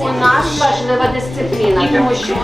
У нас важлива дисципліна, тому що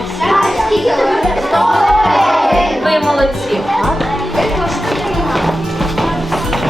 ви молодці.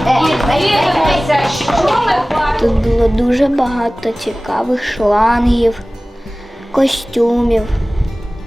І дивимося, що ми бачимо. Тут було дуже багато цікавих шлангів, костюмів,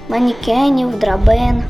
манікенів, драбин.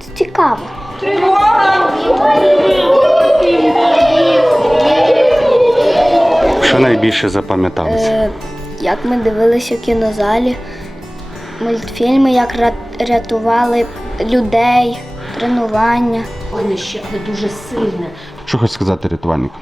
Це цікаво. Що найбільше запам'яталося? Е, як ми дивилися у кінозалі, мультфільми, як рятували людей, тренування. Вони ще дуже сильне. Що хочеш сказати рятувальникам?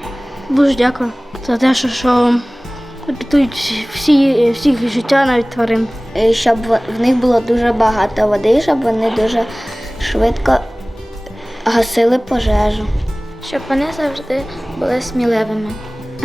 Дуже дякую за те, що, що рятують всі, всіх життя, навіть тварин. І щоб в- в них було дуже багато води, щоб вони дуже швидко гасили пожежу. Щоб вони завжди були сміливими,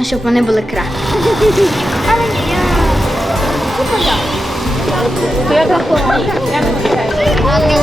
щоб вони були кращі. Дякую.